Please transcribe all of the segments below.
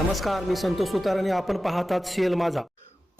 नमस्कार मी संतोष सुतार आणि आपण पाहतात सीएल माझा.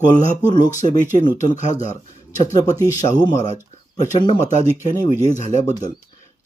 कोल्हापूर लोकसभेचे नूतन खासदार छत्रपती शाहू महाराज प्रचंड मताधिक्याने विजयी झाल्याबद्दल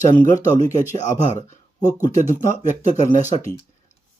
चंदगड तालुक्याचे आभार व कृतज्ञता व्यक्त करण्यासाठी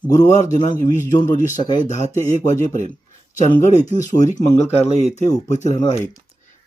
गुरुवार दिनांक वीस जून रोजी सकाळी दहा ते एक वाजेपर्यंत चंदगड येथील सोयरिक मंगल कार्यालय येथे उपस्थित राहणार आहेत.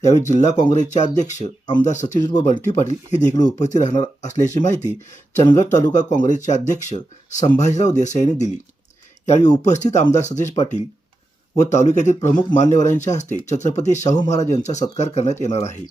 यावेळी जिल्हा काँग्रेसचे अध्यक्ष आमदार सतीश बंटी पाटील हे देखील उपस्थित राहणार असल्याची माहिती चंदगड तालुका काँग्रेसचे अध्यक्ष संभाजीराव देसाई यांनी दिली. यावेळी उपस्थित आमदार सतीश पाटील व तालुक्यातील प्रमुख मान्यवरांच्या हस्ते छत्रपती शाहू महाराज यांचा सत्कार करण्यात येणार आहे.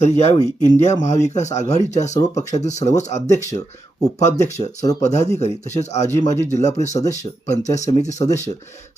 तर यावेळी इंडिया महाविकास आघाडीच्या सर्व पक्षातील सर्वच अध्यक्ष उपाध्यक्ष सर्व पदाधिकारी तसेच आजी माजी जिल्हा परिषद सदस्य पंचायत समिती सदस्य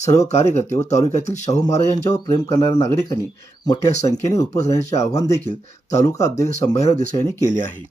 सर्व कार्यकर्ते व तालुक्यातील शाहू महाराजांच्यावर प्रेम करणाऱ्या नागरिकांनी मोठ्या संख्येने उपस्थित राहण्याचे आवाहन देखील तालुका अध्यक्ष संभाजीराव देसाई यांनी केले आहे.